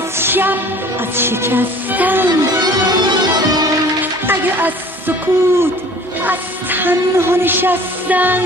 از شب از شکستن. اگه از سکوت از تنها نشستن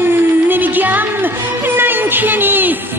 نمیگم نه اینکه نیست.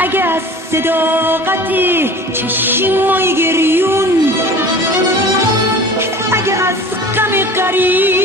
اگه از صداقت چشمای گریون اگه از غم قریب